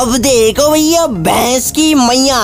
अब देखो भैया भैंस की मैया।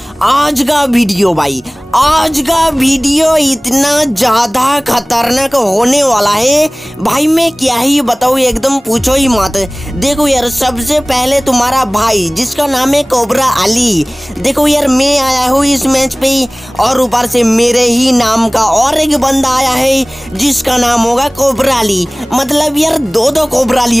आज का वीडियो भाई आज का वीडियो इतना ज़्यादा खतरनाक होने वाला है। भाई, मैं क्या ही बताऊँ, एकदम पूछो ही मत। देखो यार, सबसे पहले तुम्हारा भाई, जिसका नाम है कोबरा अली। देखो यार, मैं आया हूँ इस मैच पे और ऊपर से मेरे ही नाम का और एक बंदा आया है, जिसका नाम होगा कोबरा अली। मतलब यार दो दो कोबरा अली,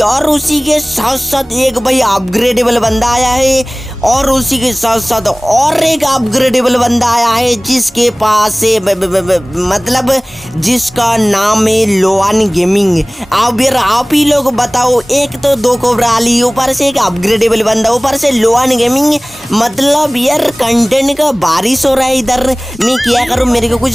और उसी के साथ साथ एक भाई अपग्रेडेबल बंदा आया है और उसी के साथ साथ और एक अपग्रेडेबल बंदा आया है जिसके पास से ब, ब, ब, मतलब जिसका नाम है लोअन गेमिंग। अब यार आप ही लोग बताओ एक तो दो कोबरा अली ऊपर से एक अपग्रेडेबल बंदा ऊपर से लोअन गेमिंग। मतलब यार कंटेंट का बारिश हो रहा है इधर। मैं क्या करूँ मेरे को कुछ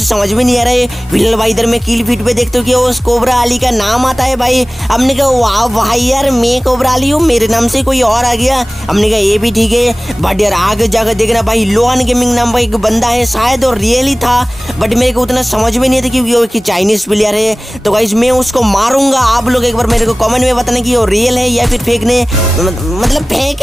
समझ में नहीं आ रहा है। फ़िलहाल भाई इधर मैं कील फीट पे देखता हूँ कि उस कोबरा अली का नाम आता है भाई। हमने कहा वाह भाई यार मैं कोबरा अली हूँ मेरे नाम से कोई और आ गया। हमने कहा ये भी ठीक है। बट यार आगे जाकर देखना भाई लोहान गेमिंग नाम का एक बंदा है शायद और रियल ही था बट मेरे को उतना समझ में नहीं था कि वो कि चाइनीज़ प्लेयर है। तो गाइज़ मैं उसको मारूँगा आप लोग एक बार मेरे को कमेंट में बताना कि वो रियल है या फिर फेक ने। मतलब फेक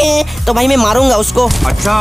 है तो भाई मैं मारूँगा उसको। अच्छा।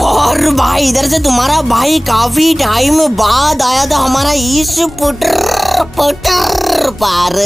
और भाई इधर से तुम्हारा भाई काफ़ी टाइम बाद आया था हमारा इस पुटर। पुटर पर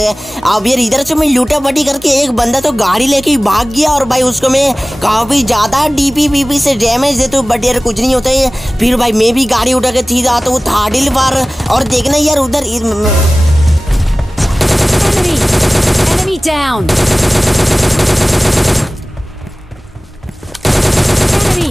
अब यार इधर से मैं लूटा बटी करके एक बंदा तो गाड़ी लेके भाग गया और भाई उसको मैं काफ़ी ज़्यादा डीपी पीपी से डैमेज देता हूँ बट यार कुछ नहीं होता है फिर भाई मैं भी गाड़ी उठा के थी जाता हूँ थाडिल पर और देखना यार उधर Enemy! Down! Enemy!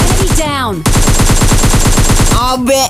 Enemy down! अब ये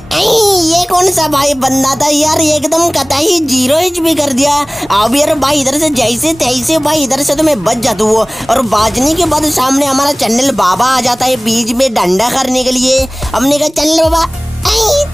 कौन सा भाई बंदा था यार? एकदम कतई ज़ीरो एच भी कर दिया। अब यार भाई इधर से जैसे तैसे भाई इधर से तो मैं बच जाता हूँ। और बाजने के बाद सामने हमारा चैनल बाबा आ जाता है बीच में डंडा करने के लिए। हमने कहा, चैनल बाबा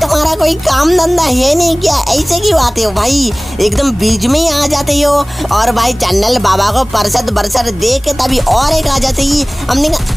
तुम्हारा कोई काम धंधा है नहीं क्या? ऐसे की बात है भाई? एकदम बीच में ही आ जाते हो। और भाई चैनल बाबा को परसद बरसद दे के तभी और एक आ जाते ही हमने कहा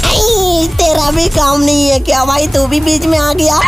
तेरा भी काम नहीं है क्या भाई? तू भी बीच में आ गया?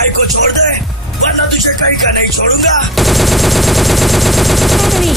भाई को छोड़ दे वरना तुझे कहीं का नहीं छोड़ूँगा Enemy!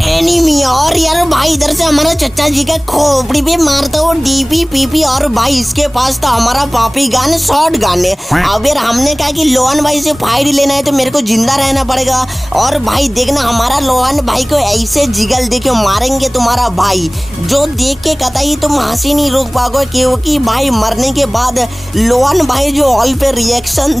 एनिमी और यार भाई इधर से हमारा चचा जी का खोपड़ी पे मारता हो डीपी पीपी और भाई इसके पास तो हमारा पापी गान शॉर्ट गान है। अब यार हमने कहा कि लोहन भाई से फाइट लेना है तो मेरे को ज़िंदा रहना पड़ेगा। और भाई देखना हमारा लोहन भाई को ऐसे जिगल दे के मारेंगे तुम्हारा भाई। जो देख के कतई तुम हँसी नहीं रोक पाओगे क्योंकि भाई मरने के बाद लोहन भाई जो हॉल पे रिएक्शन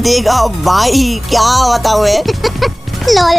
देगा भाई क्या बताओ है lol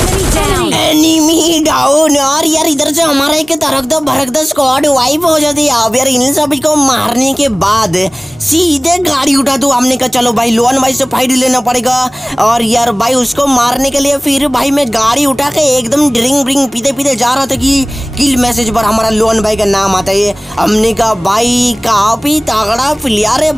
Enemy down! Enemy down और यार, इधर से हमारा एक तरकदा भरकदा स्क्वाड वाइप हो जाती है। अब यार, इन सभी को मारने के बाद सीधे गाड़ी उठा दो। हमने कहा, चलो भाई लोहन भाई से फाइट लेना पड़ेगा। और यार भाई, उसको मारने के लिए फिर भाई मैं गाड़ी उठा के एकदम ड्रिंक ड्रिंक पीते पीते जा रहा था कि किल मैसेज पर हमारा लोहन भाई का नाम आता है हमने कहा, भाई, काफ़ी तागड़ा प्लेयर है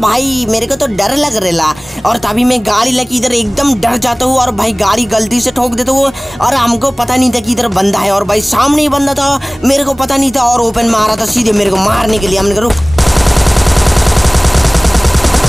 भाई, मेरे को तो डर लग रहा और तभी मैं गाड़ी लेके इधर एकदम डर जाता हूँ और भाई गाड़ी गलती से ठोक देता हूँ। और हमको पता नहीं था कि इधर बंदा है और भाई सामने ही बंदा था। मेरे को पता नहीं था और ओपन में आ रहा था, सीधे मेरे को मारने के लिए हमने कहा, रुक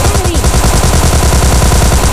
Enemy!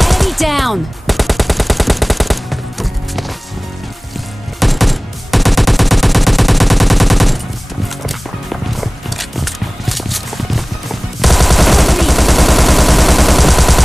Enemy down!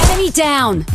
Enemy down!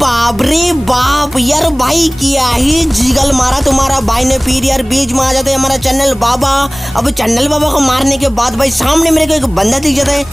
बाप रे बाप, यार भाई क्या ही जिगल मारा तुम्हारा भाई ने फिर यार बीच में आ जाते हमारा चैनल बाबा अब चैनल बाबा को मारने के बाद भाई सामने मेरे को एक बंदा दिख जाता है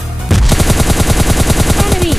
Enemy!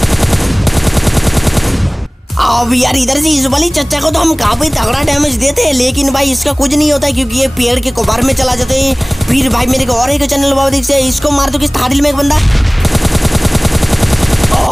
अब यार, इधर से इस वाली चच्चा को तो हम काफ़ी तगड़ा डैमेज देते हैं, लेकिन भाई इसका कुछ नहीं होता है क्योंकि ये पेड़ के कबार में चला जाते हैं। फिर भाई मेरे को और एक चैनल बाबा दिख से इसको मार दो किस थाडिल में एक बंदा।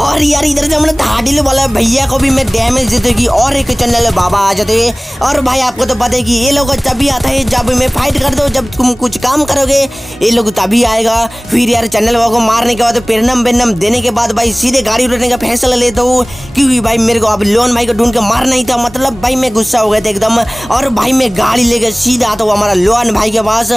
और यार इधर से हमने धाडिल वाला भैया को भी मैं डैमेज देते कि और एक चैनल बाबा आ जाते और भाई आपको तो पता है कि ये लोग तभी आता है, जब मैं फाइट कर दो जब तुम कुछ काम करोगे, ये लोग तभी आएगा। फिर यार चैनल वालों को मारने के बाद पेरनम बेरनम देने के बाद भाई सीधे गाड़ी उठाने का फैसला लेता हूँ। क्योंकि भाई मेरे को अब लोन भाई को ढूंढ के मारना ही था। मतलब भाई मैं गुस्सा हो गया था एकदम। और भाई मैं गाड़ी लेकर सीधा आता हूँ हमारा लोहन भाई के पास।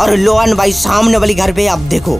और लोहन भाई सामने वाली घर पे, आप देखो।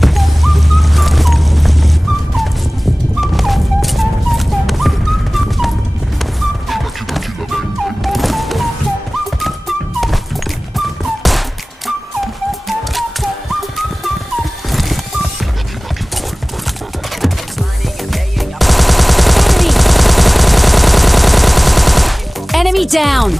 Enemy down.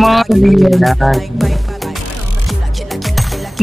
मार दिया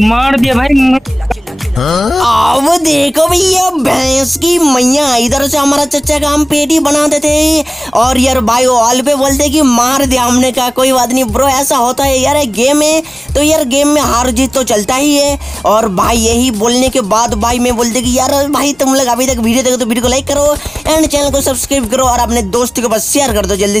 मार दिया भाई अब देखो भैया, भैंस की मैया इधर से हमारा चचा का हम पेटी बनाते थे। और यार भाई ऑल पे बोलते कि मार दिया हमने कहा, कोई बात नहीं ब्रो, ऐसा होता है यार गेम है। तो यार गेम में हार जीत तो चलता ही है। और भाई, यही बोलने के बाद भाई मैं बोलते कि यार भाई, तुम लोग अभी तक वीडियो देखो तो वीडियो को लाइक करो एंड चैनल को सब्सक्राइब करो और अपने दोस्त के पास शेयर कर दो जल्दी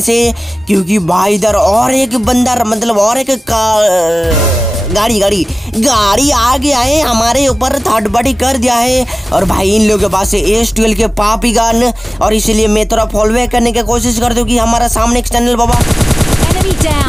से। क्योंकि भाई, इधर और एक बंदा मतलब और एक का, गाड़ी गाड़ी गाड़ी आ गया है हमारे ऊपर। थर्ड बॉडी कर दिया है और भाई इन लोगों के पास है एस ट्वेल्व के पापी गन। और इसलिए मैं थोड़ा फॉलोवे करने की कोशिश करता हूँ कि हमारा सामने एक चैनल बाबा।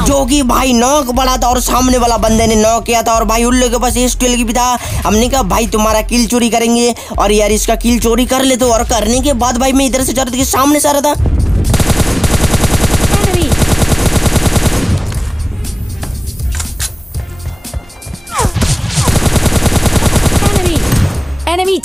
जो कि भाई नॉक बड़ा था और सामने वाला बंदे ने नॉक किया था और भाई उन लोगों के पास एस ट्वेल्व की भी था। हमने कहा भाई तुम्हारा किल चोरी करेंगे और यार इसका किल चोरी कर ले तो और करने के बाद भाई मैं इधर से जा रहा था कि सामने से आ रहा था।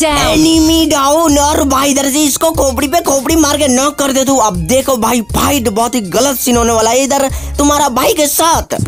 Enemy down. एनिमी डाउन और भाई इधर से इसको खोपड़ी पे खोपड़ी मार के नॉक कर दे तू अब देखो भाई फाइट बहुत ही गलत सीन होने वाला है इधर तुम्हारा भाई के साथ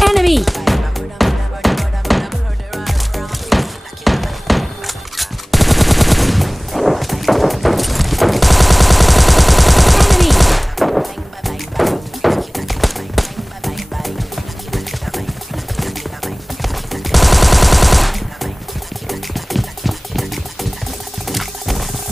Enemy. Enemy.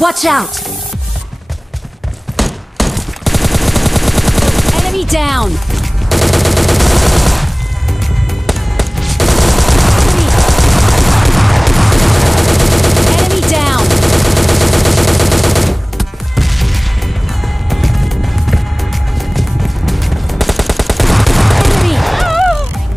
Watch out! Enemy down!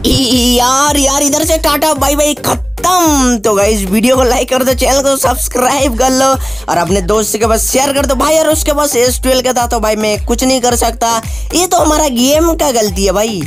यार यार इधर से टाटा बाय बाय खत्म तो गाइस वीडियो को लाइक कर दो चैनल को सब्सक्राइब कर लो और अपने दोस्त के पास शेयर कर दो भाई और उसके पास एस ट्वेल्व का था तो भाई मैं कुछ नहीं कर सकता। ये तो हमारा गेम का गलती है भाई।